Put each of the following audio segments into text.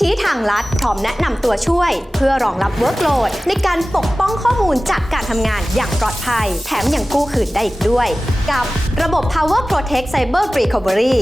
ชี้ทางลัดพร้อมแนะนำตัวช่วย เพื่อรองรับเวิร์กโหลดในการปกป้องข้อมูลจากการทำงานอย่างปลอดภัย แถมยังกู้คืนได้อีกด้วย กับระบบ Power Protect Cyber Recovery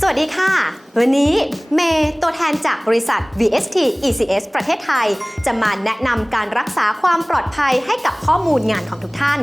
สวัสดีค่ะ วันนี้เมย์ตัวแทนจากบริษัท VST ECS ประเทศไทย จะมาแนะนำการรักษาความปลอดภัยให้กับข้อมูลงานของทุกท่าน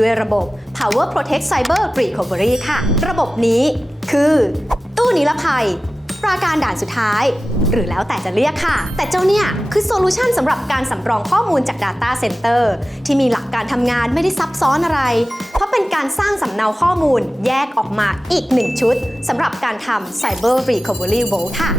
ด้วยระบบ Power Protect Cyber Recovery ค่ะ ระบบนี้คือ ตู้นิรภัยปราการด่านสุดท้าย หรือแล้วแต่จะเรียกค่ะ แต่เจ้าเนี่ย คือโซลูชันสำหรับการสำรองข้อมูลจาก Data Center ที่มีหลักการทำงานไม่ได้ซับซ้อนอะไร เพราะเป็นการสร้างสำเนาข้อมูลแยกออกมาอีกหนึ่งชุดสำหรับการทำ Cyber Recovery Vault ค่ะ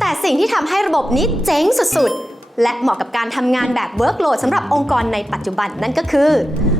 แต่สิ่งที่ทำให้ระบบนี้เจ๋งสุดๆ และเหมาะกับการทำงานแบบ workload สำหรับองค์กรในปัจจุบันนั่นก็คือ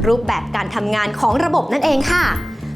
รูปแบบการทำงานของระบบนั่นเองค่ะ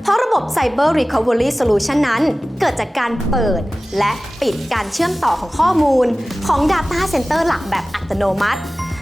เพราะระบบ Cyber Recovery Solution นั้น เกิดจากการเปิด และปิดการเชื่อมต่อของข้อมูล ของ Data Center หลักแบบอัตโนมัติ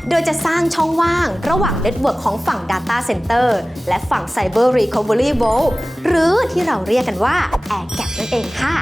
โดยจะสร้างช่องว่างระหว่างเน็ตเวิร์กของฝั่ง Data Center และฝั่ง Cyber Recovery Vault หรือที่เราเรียกกันว่า Air Gap นั่นเองค่ะ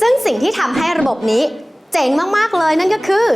ซึ่งสิ่งที่ทำให้ระบบนี้ จ๋งมาก ๆ เลยนั่นก็คือ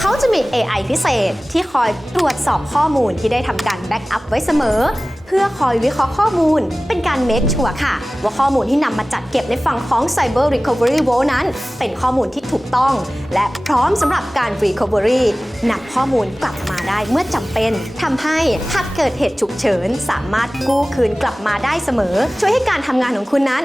เขาจะมี AI พิเศษที่คอยตรวจสอบข้อมูลที่ได้ทำการแบ็กอัพไว้เสมอ เพื่อคอยวิเคราะห์ข้อมูล เป็นการเมคชัวร์ค่ะ ว่าข้อมูลที่นำมาจัดเก็บในฝั่งของ Cyber Recovery Vault นั้น เป็นข้อมูลที่ถูกต้อง และพร้อมสำหรับการ Recovery นำข้อมูลกลับมาได้เมื่อจำเป็นทำให้หากเกิดเหตุฉุกเฉิน สามารถกู้คืนกลับมาได้เสมอ ช่วยให้การทำงานของคุณนั้น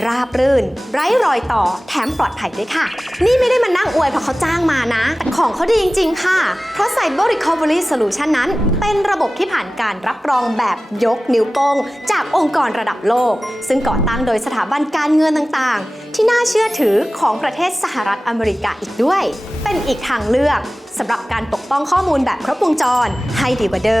ราบรื่น ไร้รอยต่อแถมปลอดภัยด้วยค่ะ นี่ไม่ได้มานั่งอวยเพราะเขาจ้างมานะ แต่ของเขาดีจริง ๆ ค่ะ เพราะ Cyber Recovery Solution นั้น เป็นระบบที่ผ่านการรับรองแบบยกกนิ้วโป้งจากองค์กรระดับโลก ซึ่งก่อตั้งโดยสถาบันการเงินต่างๆ ที่น่าเชื่อถือของประเทศสหรัฐอเมริกาอีกด้วย เป็นอีกทางเลือกสำหรับการปกป้องข้อมูลแบบครบวงจร ให้ดีกว่าเดิ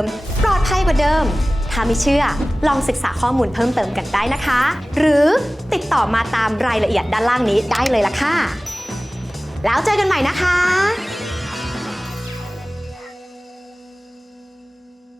ม ปลอดภัยกว่าเดิม ถ้าไม่เชื่อ ลองศึกษาข้อมูลเพิ่มเติมกันได้นะคะ หรือติดต่อมาตามรายละเอียดด้านล่างนี้ได้เลยล่ะค่ะ แล้วเจอกันใหม่นะคะ